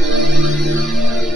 Música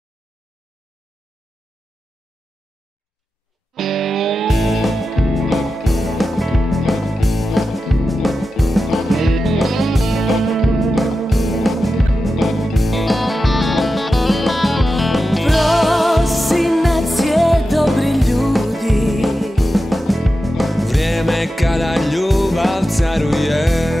Vrijeme kada ljubav caruje.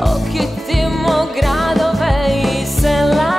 Okitimo gradove i sela.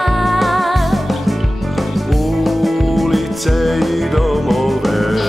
Ulice i domove.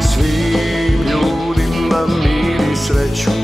Svim ljudima mir i sreću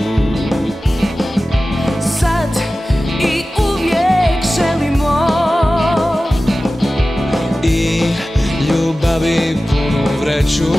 vreću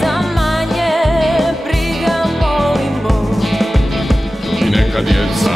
Da manje briga molimo. I neka djeca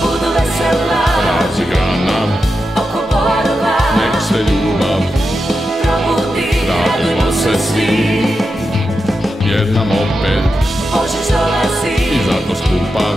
Budu vesela. Razigrana oko borova Nek se ljubav Probudi, radimo se svi. Jer nam opet Božić dolazi. I zato skupa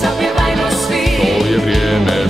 Zapjevajmo svi. To je vrijeme.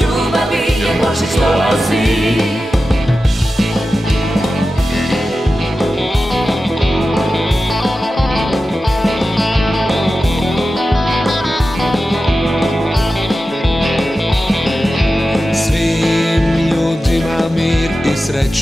Ljubavi je Božić dolazi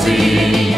assim.